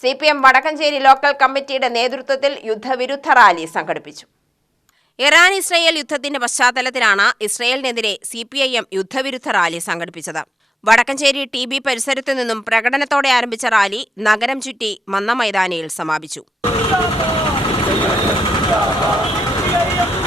C P M Vadakkanchery local കമ്മിറ്റിയുടെ നേതൃത്വത്തിൽ യുദ്ധവിരുദ്ധ റാലി സംഘടിപ്പിച്ചു. ഇറാൻ ഇസ്രയേൽ യുദ്ധത്തിന്റെ പശ്ചാത്തലത്തിലാണ് ഇസ്രയേലിനെതിരെ സി പി ഐ എം യുദ്ധവിരുദ്ധ റാലി സംഘടിപ്പിച്ചത്. വടക്കഞ്ചേരി ടി ബി പരിസരത്തു നിന്നും പ്രകടനത്തോടെ ആരംഭിച്ച റാലി നഗരം ചുറ്റി മന്ന മൈതാനിയിൽ സമാപിച്ചു വിരുദ്ധരാലി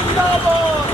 സിന്ദാബാദ്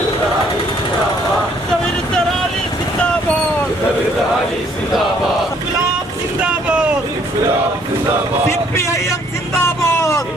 ഇൻക്ലാബ് സിന്ദാബാദ് സിപിഐഎം സിന്ദാബാദ്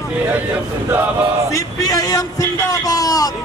സിപിഐഎം സിന്ദാബാദ്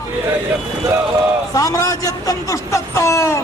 സാമ്രാജ്യത്വം ദുഷ്ടത്വം.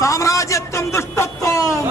സാമ്രാജ്യത്വം ദുഷ്ടത്വം.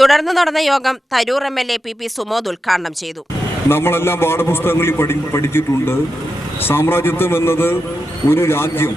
തുടർന്ന് നടന്ന യോഗം Tarur M L A P P Sumod ഉദ്ഘാടനം ചെയ്തു. നമ്മളെല്ലാം പാഠപുസ്തകങ്ങളിൽ പഠി പഠിച്ചിട്ടുണ്ട്. സാമ്രാജ്യത്വം എന്നത് ഒരു രാജ്യം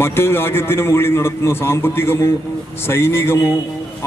മറ്റൊരു രാജ്യത്തിന് മുകളിൽ നടത്തുന്ന സാമ്പത്തികമോ സൈനികമോ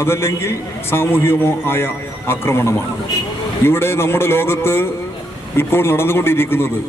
അതല്ലെങ്കിൽ സാമൂഹികമോ ആയ ആക്രമണമാണ്. ഇവിടെ നമ്മുടെ ലോകത്ത് ഇപ്പോൾ നടന്നുകൊണ്ടിരിക്കുന്നത്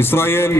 ഇസ്രായേൽ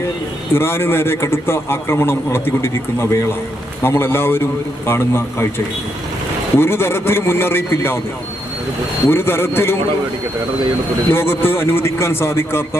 ഇറാന് നേരെ കടുത്ത ആക്രമണം നടത്തിക്കൊണ്ടിരിക്കുന്ന വേള നമ്മളെല്ലാവരും കാണുന്ന കാഴ്ചയാണ്. ഒരു തരത്തിലും മുന്നറിയിപ്പില്ലാതെ ഒരു തരത്തിലും ലോകത്ത് അനുവദിക്കാൻ സാധിക്കാത്ത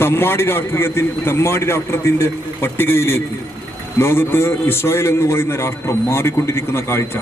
തമ്മാടി രാഷ്ട്രീയത്തിൻ തമ്മാടി രാഷ്ട്രത്തിന്റെ പട്ടികയിലേക്ക്. ലോകത്ത് ഇസ്രായേൽ എന്ന് പറയുന്ന രാഷ്ട്രം മാറിക്കൊണ്ടിരിക്കുന്ന കാഴ്ച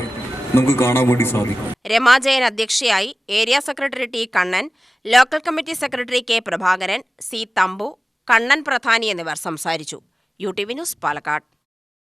നമുക്ക് കാണാൻ വേണ്ടി സാധിക്കും. രമാജയൻ അധ്യക്ഷയായി area secretary T Kannan local committee secretary K Prabhakaran C Thampu Kannan പ്രധാനി എന്നിവർ സംസാരിച്ചു. U T V news Palakkad.